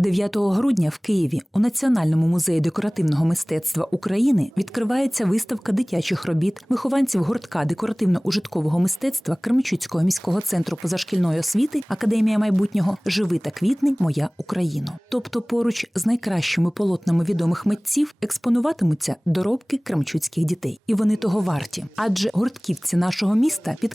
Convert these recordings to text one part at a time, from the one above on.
9 грудня в Києві у Національному музеї декоративного мистецтва України відкривається виставка дитячих робіт вихованців гуртка декоративно-ужиткового мистецтва Кременчуцького міського центру позашкільної освіти Академія майбутнього Живи та квітни Моя Україно. Тобто, поруч з найкращими полотнами відомих митців експонуватимуться доробки кремчуцьких дітей, і вони того варті. Адже гуртківці нашого міста під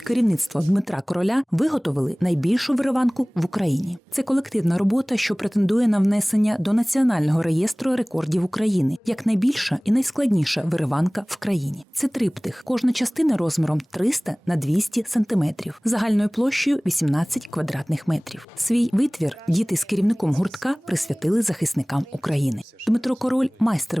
керівництвом Дмитра Короля виготовили найбільшу вириванку в Україні. Це колективна робота, що претендує на внесення до національного реєстру рекордів України як найбільша і найскладніша вириванка в країні. Це триптих. Кожна частина розміром 300 на 200 сантиметрів, загальною площею 18 квадратних метрів. Свій витвір діти з керівником гуртка присвятили захисникам України. Дмитро Король, майстер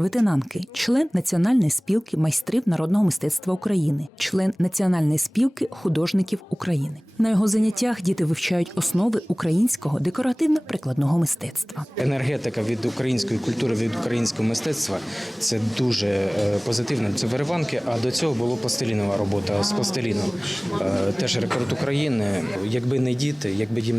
ветенанки, член Національної спілки майстрів народного мистецтва України, член Національної спілки художників України. На його заняттях діти вивчають основи українського декоративно-прикладного мистецтва. Енергетика від української культури, від українського мистецтва це дуже е, позитивно. Це вириванки, а до цього була пластилінова робота з пластиліном. Е, Теж рекорд України. Якби не діти, якби їм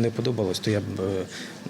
не подобалось, то я б е,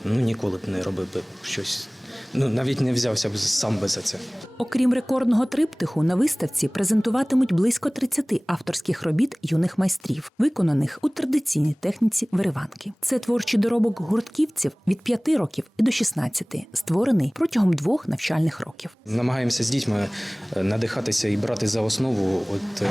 ну, ніколи б не робив би щось. Ну навіть не взявся б сам би за це. Окрім рекордного триптиху, на виставці презентуватимуть близько 30 авторських робіт юних майстрів, виконаних у традиційній техніці вириванки. Це творчий доробок гуртківців від 5 років і до 16, створений протягом двох навчальних років. Намагаємося з дітьми е, надихатися і брати за основу от, е,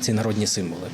ці народні символи.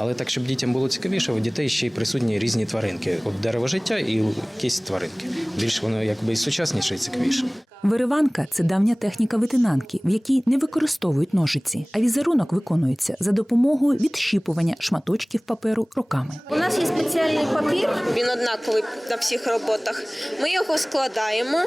Але так, щоб дітям було цікавіше, у дітей ще й присутні різні тваринки. От дерево життя і якісь тваринки. Більш воно якби і сучасніше, і цікавіше. Вириванка це давня техніка витинанки, в якій не використовують ножиці, а візерунок виконується за допомогою відщіпування шматочків паперу руками. У нас є спеціальний папір, він однаковий на всіх роботах. Ми його складаємо,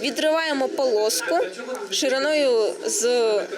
відриваємо полоску шириною з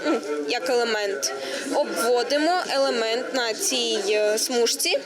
ну, як елемент, обводимо елемент на цій е, смужці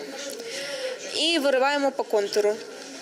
і вириваємо по контуру.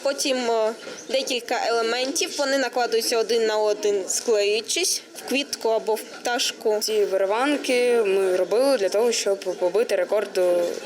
Потім е, декілька елементів вони накладуються один на один, склеюючись в квітку або в пташку. Ці вириванки ми робили для того, щоб побити рекорд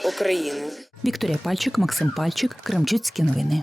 України. Вікторія Пальчик, Максим Пальчик, Кремчуцькі новини.